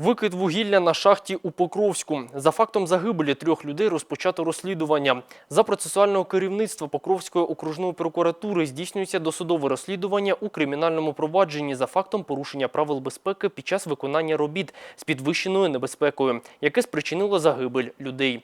Викид вугілля на шахті у Покровську. За фактом загибелі трьох людей розпочато розслідування. За процесуального керівництва Покровської окружної прокуратури здійснюється досудове розслідування у кримінальному провадженні за фактом порушення правил безпеки під час виконання робіт з підвищеною небезпекою, яке спричинило загибель людей.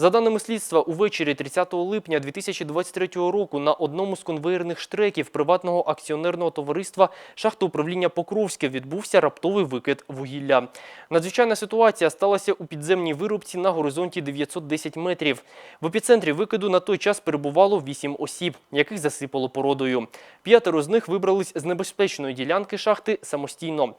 За даними слідства, увечері 30 липня 2023 року на одному з конвеєрних штреків приватного акціонерного товариства шахти управління Покровське відбувся раптовий викид вугілля. Надзвичайна ситуація сталася у підземній вирубці на горизонті 910 метрів. В епіцентрі викиду на той час перебувало 8 осіб, яких засипало породою. П'ятеро з них вибрались з небезпечної ділянки шахти самостійно.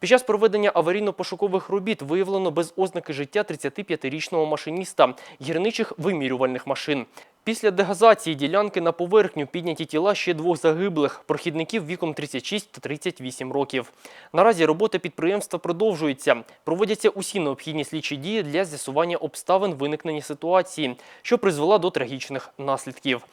Під час проведення аварійно-пошукових робіт виявлено без ознаки життя 35-річного машиніста гірничих вимірювальних машин. Після дегазації ділянки на поверхню підняті тіла ще двох загиблих прохідників віком 36 та 38 років. Наразі робота підприємства продовжується. Проводяться усі необхідні слідчі дії для з'ясування обставин виникнення ситуації, що призвела до трагічних наслідків.